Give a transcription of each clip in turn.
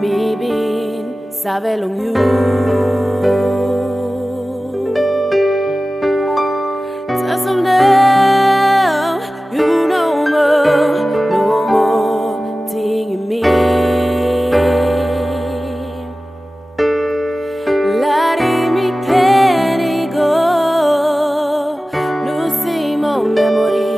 mi sabe lo mío.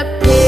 a pig.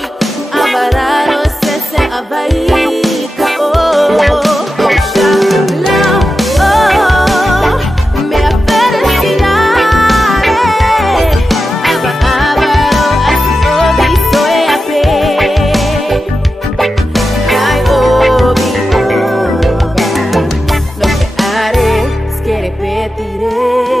retiré.